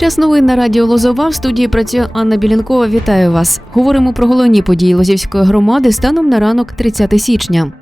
Час новин на радіо Лозова в студії працює Анна Білянкова. Вітаю вас. Говоримо про головні події Лозівської громади станом на ранок 30 січня.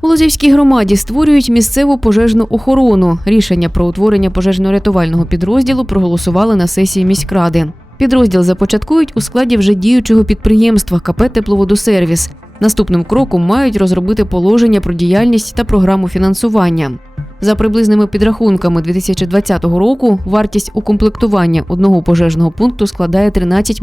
У Лозівській громаді створюють місцеву пожежну охорону. Рішення про утворення пожежно-рятувального підрозділу проголосували на сесії міськради. Підрозділ започаткують у складі вже діючого підприємства КП «Тепловодосервіс». Наступним кроком мають розробити положення про діяльність та програму фінансування. За приблизними підрахунками 2020 року вартість укомплектування одного пожежного пункту складає 13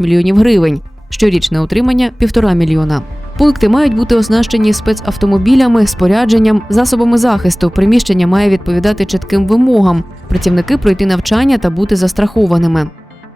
мільйонів гривень. Щорічне утримання півтора мільйона. Пункти мають бути оснащені спецавтомобілями, спорядженням, засобами захисту. Приміщення має відповідати чітким вимогам. Працівники пройти навчання та бути застрахованими.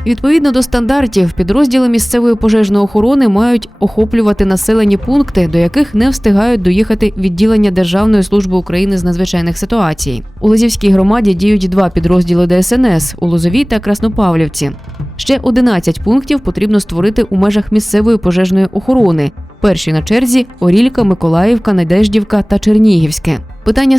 Відповідно до стандартів, підрозділи місцевої пожежної охорони мають охоплювати населені пункти, до яких не встигають доїхати відділення Державної служби України з надзвичайних ситуацій. У Лозівській громаді діють два підрозділи ДСНС у Лозовій та Краснопавлівці. Ще 11 пунктів потрібно створити у межах місцевої пожежної охорони. Перші на черзі Орілька, Миколаївка, Надеждівка та Чернігівське. Питання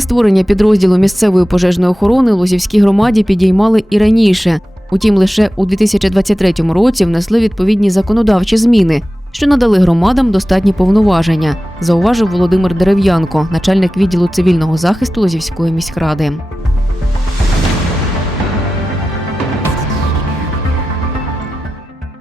створення підрозділу місцевої пожежної охорони Лозівській громаді підіймали і раніше. Утім, лише у 2023 році внесли відповідні законодавчі зміни, що надали громадам достатні повноваження, зауважив Володимир Дерев'янко, начальник відділу цивільного захисту Лозівської міськради.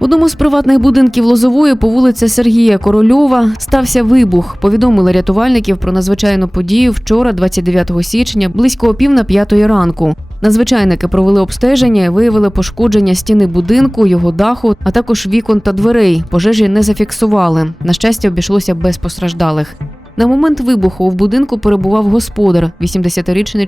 В одному з приватних будинків Лозової по вулиці Сергія Корольова стався вибух. Повідомили рятувальників про надзвичайну подію вчора, 29 січня, близько о пів на п'ятої ранку. Надзвичайники провели обстеження і виявили пошкодження стіни будинку, його даху, а також вікон та дверей. Пожежі не зафіксували. На щастя, обійшлося без постраждалих. На момент вибуху в будинку перебував господар, 80-річний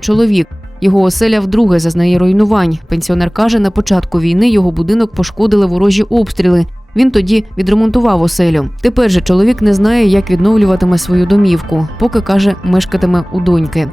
чоловік. Його оселя вдруге зазнає руйнувань. Пенсіонер каже, на початку війни його будинок пошкодили ворожі обстріли. Він тоді відремонтував оселю. Тепер же чоловік не знає, як відновлюватиме свою домівку, поки каже, мешкатиме у доньки.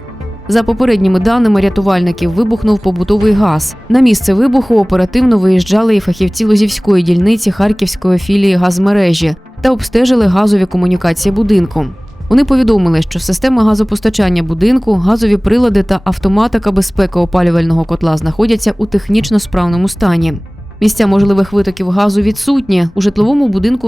За попередніми даними рятувальників, вибухнув побутовий газ. На місце вибуху оперативно виїжджали і фахівці Лозівської дільниці Харківської філії газмережі та обстежили газові комунікації будинку. Вони повідомили, що система газопостачання будинку, газові прилади та автоматика безпеки опалювального котла знаходяться у технічно справному стані. Місця можливих витоків газу відсутні. У житловому будинку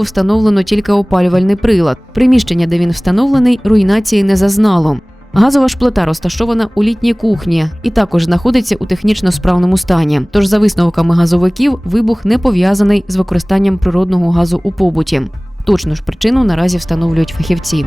встановлено тільки опалювальний прилад. Приміщення, де він встановлений, руйнації не зазнало. Газова ж плита розташована у літній кухні і також знаходиться у технічно справному стані. Тож, за висновками газовиків, вибух не пов'язаний з використанням природного газу у побуті. Точну ж причину наразі встановлюють фахівці.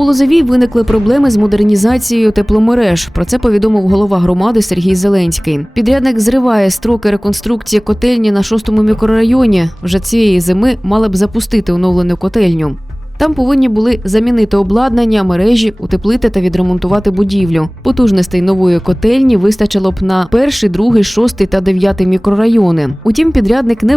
У Лозовій виникли проблеми з модернізацією тепломереж. Про це повідомив голова громади Сергій Зеленський. Підрядник зриває строки реконструкції котельні на шостому мікрорайоні. Вже цієї зими мали б запустити оновлену котельню. Там повинні були замінити обладнання, мережі, утеплити та відремонтувати будівлю. Потужностей нової котельні вистачило б на перший, другий, шостий та дев'ятий мікрорайони. Утім, підрядник не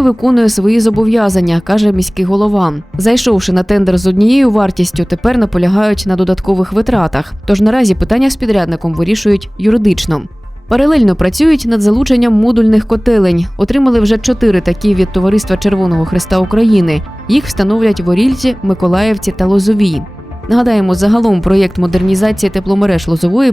виконує свої зобов'язання, каже міський голова. Зайшовши на тендер з однією вартістю, тепер наполягають на додаткових витратах. Тож наразі питання з підрядником вирішують юридично. Паралельно працюють над залученням модульних котелень. Отримали вже чотири такі від Товариства Червоного Христа України. Їх встановлять в Орільці, Миколаївці та Лозовій. Нагадаємо, загалом проєкт модернізації тепломереж Лозової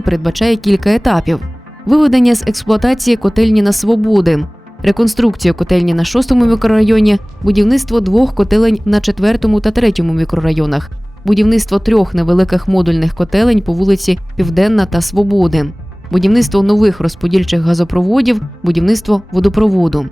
передбачає кілька етапів: виведення з експлуатації котельні на свободи, реконструкцію котельні на шостому мікрорайоні, будівництво двох котелень на четвертому та третьому мікрорайонах, будівництво трьох невеликих модульних котелень по вулиці Південна та Свободи будівництво нових розподільчих газопроводів, будівництво водопроводу.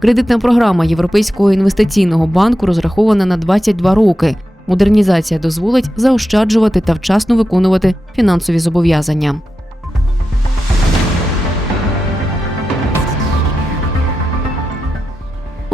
Кредитна програма Європейського інвестиційного банку розрахована на 22 роки. Модернізація дозволить заощаджувати та вчасно виконувати фінансові зобов'язання.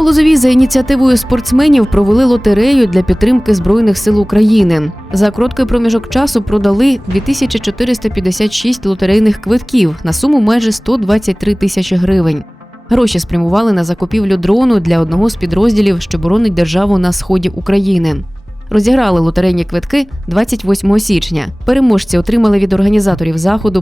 У Лозовій за ініціативою спортсменів провели лотерею для підтримки Збройних сил України. За короткий проміжок часу продали 2456 лотерейних квитків на суму майже 123 тисячі гривень. Гроші спрямували на закупівлю дрону для одного з підрозділів, що боронить державу на сході України. Розіграли лотерейні квитки 28 січня. Переможці отримали від організаторів заходу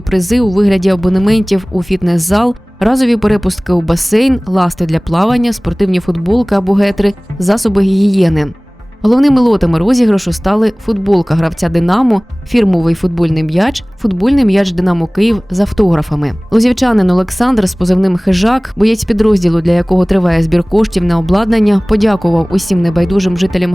призи у вигляді абонементів у фітнес-зал, разові перепустки у басейн, ласти для плавання, спортивні футболки або гетри, засоби гігієни. Головними лотами розіграшу стали футболка гравця Динамо, фірмовий футбольний м'яч, футбольний м'яч Динамо Київ з автографами. Лозівчанин Олександр з позивним Хижак, боєць підрозділу, для якого триває збір коштів на обладнання, подякував усім небайдужим жителям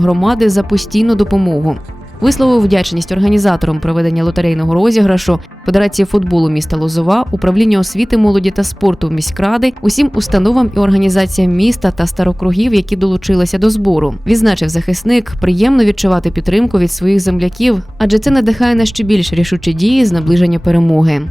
громади за постійну допомогу. Висловив вдячність організаторам проведення лотерейного розіграшу, Федерації футболу міста Лозова, управління освіти, молоді та спорту міськради, усім установам і організаціям міста та старокругів, які долучилися до збору. Відзначив захисник, приємно відчувати підтримку від своїх земляків, адже це надихає на ще більш рішучі дії з наближення перемоги.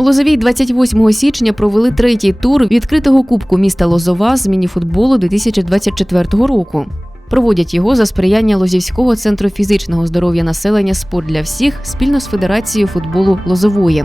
У Лозовій 28 січня провели третій тур відкритого кубку міста Лозова з мініфутболу 2024 року. Проводять його за сприяння Лозівського центру фізичного здоров'я населення Спорт для всіх спільно з Федерацією футболу Лозової.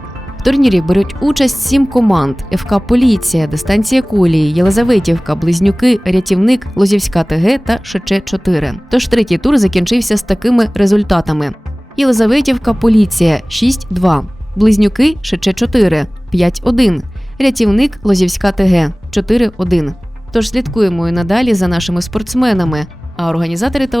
В турнірі беруть участь сім команд: ФК Поліція, Дистанція Колії, Єлизаветівка, Близнюки, Рятівник, Лозівська ТГ та ШЧ 4 Тож третій тур закінчився з такими результатами: Єлизаветівка, Поліція 6-2, Близнюки ШЧ 4 5-1, Рятівник Лозівська ТГ 4-1. Тож слідкуємо і надалі за нашими спортсменами. А організатори та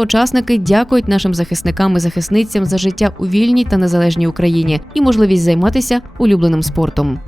учасники дякують нашим захисникам і захисницям за життя у вільній та незалежній Україні і можливість займатися улюбленим спортом.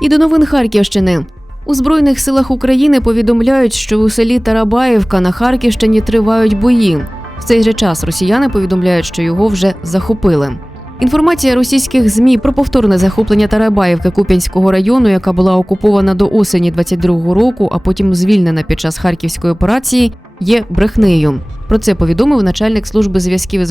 І до новин Харківщини. У Збройних силах України повідомляють, що у селі Тарабаївка на Харківщині тривають бої. В цей же час росіяни повідомляють, що його вже захопили. Інформація російських змі про повторне захоплення Тарабаївки Куп'янського району, яка була окупована до осені 22-го року, а потім звільнена під час харківської операції, є брехнею. Про це повідомив начальник служби зв'язків із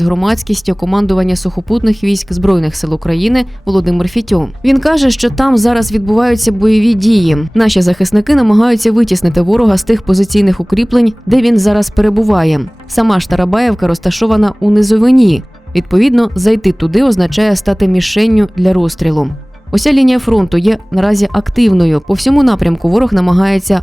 громадськістю командування сухопутних військ збройних сил України Володимир Фітьо. Він каже, що там зараз відбуваються бойові дії. Наші захисники намагаються витіснити ворога з тих позиційних укріплень, де він зараз перебуває. Сама ж Тарабаєвка розташована у низовині. Відповідно, зайти туди означає стати мішенню для розстрілу. Уся лінія фронту є наразі активною. По всьому напрямку ворог намагається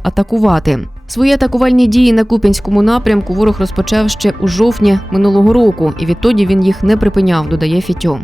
атакувати. Свої атакувальні дії на Куп'янському напрямку ворог розпочав ще у жовтні минулого року, і відтоді він їх не припиняв, додає Фітьо.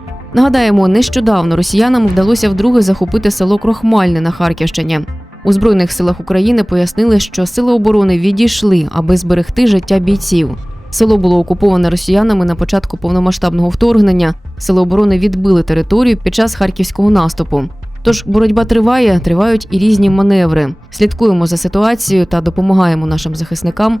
Нагадаємо, нещодавно росіянам вдалося вдруге захопити село Крохмальне на Харківщині. У збройних силах України пояснили, що сили оборони відійшли, аби зберегти життя бійців. Село було окуповане росіянами на початку повномасштабного вторгнення. Сили оборони відбили територію під час харківського наступу. Тож боротьба триває, тривають і різні маневри. Слідкуємо за ситуацією та допомагаємо нашим захисникам,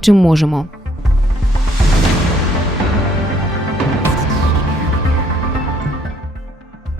чим можемо.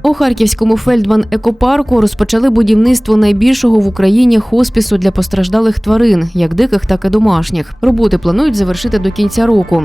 У харківському Фельдман екопарку розпочали будівництво найбільшого в Україні хоспісу для постраждалих тварин, як диких, так і домашніх. Роботи планують завершити до кінця року.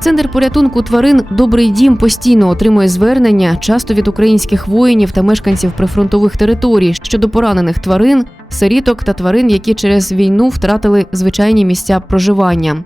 Центр порятунку тварин Добрий дім постійно отримує звернення, часто від українських воїнів та мешканців прифронтових територій щодо поранених тварин, сиріток та тварин, які через війну втратили звичайні місця проживання.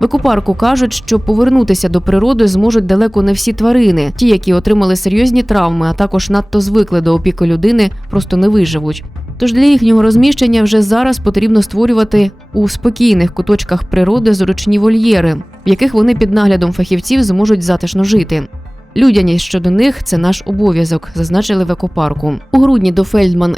Екопарку кажуть, що повернутися до природи зможуть далеко не всі тварини. Ті, які отримали серйозні травми, а також надто звикли до опіки людини, просто не виживуть. Тож для їхнього розміщення вже зараз потрібно створювати у спокійних куточках природи зручні вольєри, в яких вони під наглядом фахівців зможуть затишно жити. Людяність щодо них це наш обов'язок, зазначили в екопарку. У грудні до Фельдман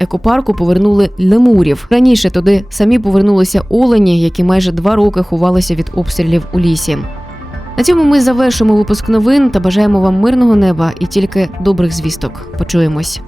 екопарку повернули лемурів. Раніше туди самі повернулися олені, які майже два роки ховалися від обстрілів у лісі. На цьому ми завершимо випуск новин та бажаємо вам мирного неба і тільки добрих звісток. Почуємось.